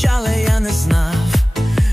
обіцяли, я не знав.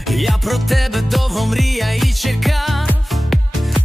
Я про тебе довго мрія і чекав.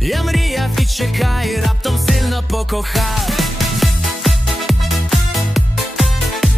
Я мріяв і чекаю, і раптом сильно покохав.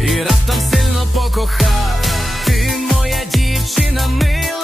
І раптом сильно покохав. Ти моя дівчина мила.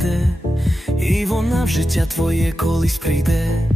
зайде, і вона в життя твоє колись прийде.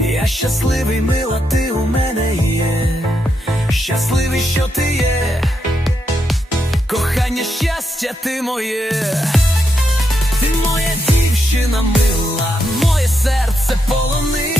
Я щасливий, мила, ти у мене є, щасливий, що ти є, кохання щастя, ти моє, ти моя дівчина мила, моє серце полонить.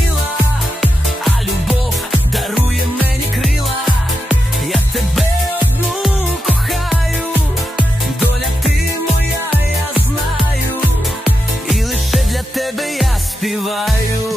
співаю.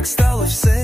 як стало все.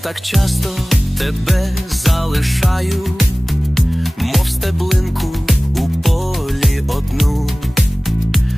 Так часто тебе залишаю, мов стеблинку у полі одну.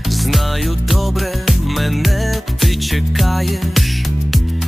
Знаю, добре мене ти чекаєш,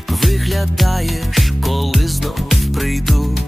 виглядаєш, коли знов прийду.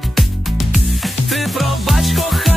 Ти пробач, кохай.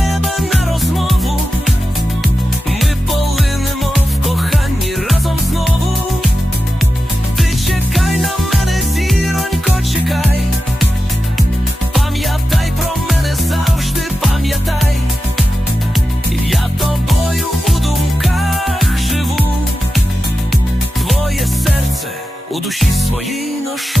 душі своїй ношу.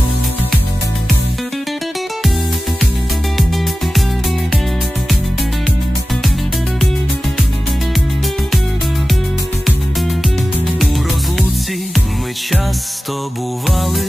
У розлуці ми часто бували.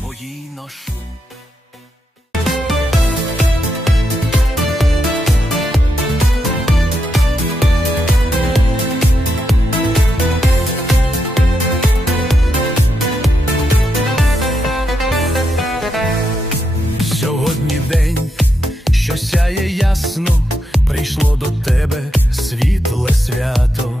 Ясно, прийшло до тебе світле свято,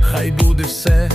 хай буде все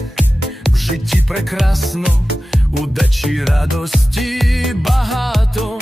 в житті прекрасно, удачі радості багато.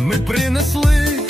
Ми принесли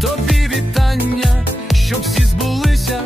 тобі вітання, щоб всі збулися.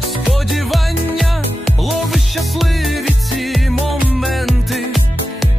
Сподівання, лови щасливі ці моменти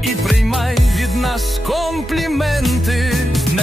і приймай від нас компліменти. З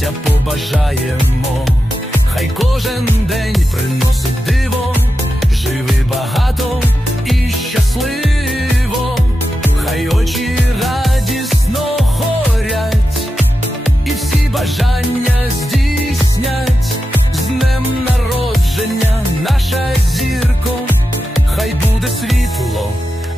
щастя побажаємо. Хай кожен день приносить диво, живи багато і щасливо, хай очі радісно горять і всі бажання здійснять. З днем народження, наша зірко, хай буде світло,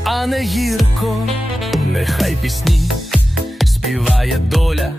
а не гірко, нехай пісні співає доля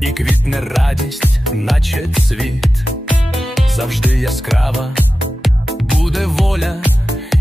і квітне радість, наче цвіт, завжди яскрава буде воля,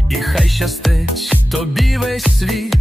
і хай щастить тобі весь світ.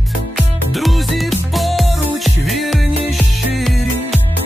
Друзі поруч вірні щирі,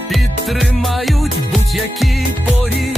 підтримають будь-які порі,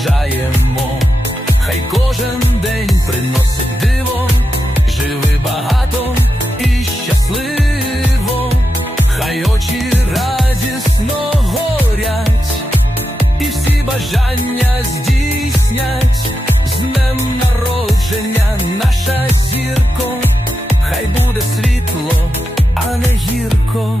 гірко.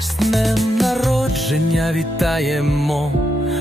З днем народження вітаємо,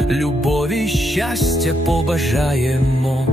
любові щастя побажаємо,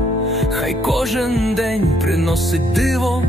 хай кожен день приносить диво,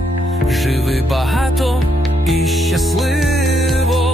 живи багато і щасливо,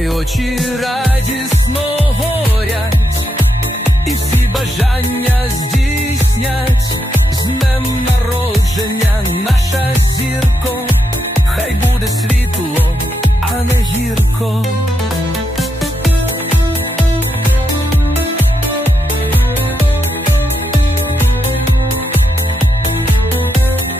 хай очі радісно горять, і всі бажання здійснять, з днем народження, наша зірко, хай буде світло, а не гірко.